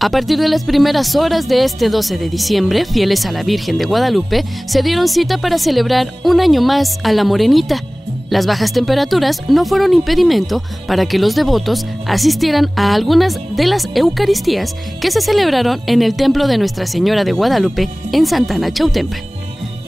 A partir de las primeras horas de este 12 de diciembre, fieles a la Virgen de Guadalupe se dieron cita para celebrar un año más a la Morenita. Las bajas temperaturas no fueron impedimento para que los devotos asistieran a algunas de las Eucaristías que se celebraron en el templo de Nuestra Señora de Guadalupe en Santana Chautempa.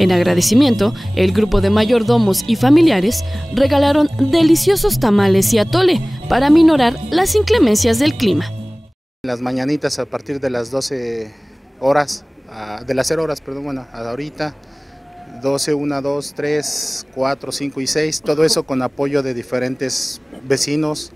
En agradecimiento, el grupo de mayordomos y familiares regalaron deliciosos tamales y atole para minorar las inclemencias del clima. Las mañanitas a partir de las 12 horas, de las 0 horas, perdón, bueno, ahorita, 12, 1, 2, 3, 4, 5 y 6, todo eso con apoyo de diferentes vecinos,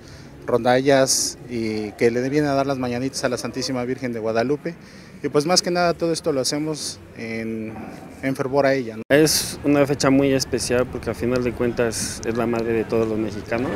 rondallas y que le vienen a dar las mañanitas a la Santísima Virgen de Guadalupe. Y pues más que nada todo esto lo hacemos en, en fervor a ella. Es una fecha muy especial porque al final de cuentas es la madre de todos los mexicanos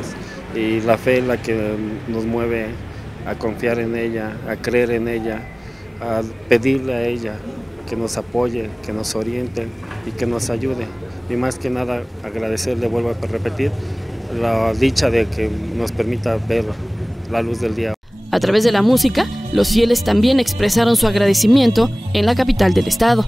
y la fe es la que nos mueve a confiar en ella, a creer en ella, a pedirle a ella que nos apoye, que nos oriente y que nos ayude. Y más que nada agradecerle, vuelvo a repetir, la dicha de que nos permita ver la luz del día. A través de la música, los fieles también expresaron su agradecimiento en la capital del estado.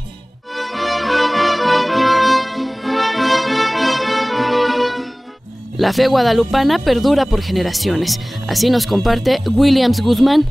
La fe guadalupana perdura por generaciones. Así nos comparte Williams Guzmán.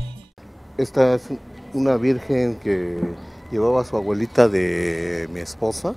Esta es una virgen que llevaba a su abuelita de mi esposa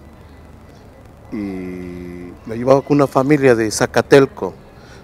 y la llevaba con una familia de Zacatelco.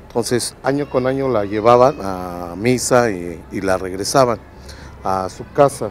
Entonces, año con año la llevaban a misa y, y la regresaban a su casa.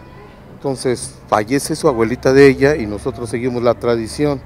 Entonces, fallece su abuelita de ella y nosotros seguimos la tradición.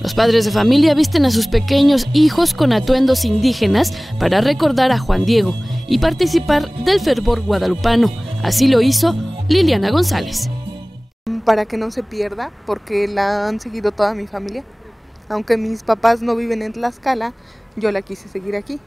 Los padres de familia visten a sus pequeños hijos con atuendos indígenas para recordar a Juan Diego y participar del fervor guadalupano. Así lo hizo Liliana González. Para que no se pierda, porque la han seguido toda mi familia. Aunque mis papás no viven en Tlaxcala, yo la quise seguir aquí.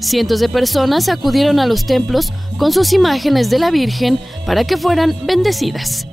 Cientos de personas acudieron a los templos con sus imágenes de la Virgen para que fueran bendecidas.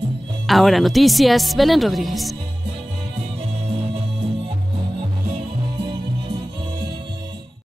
Ahora noticias, Belén Rodríguez.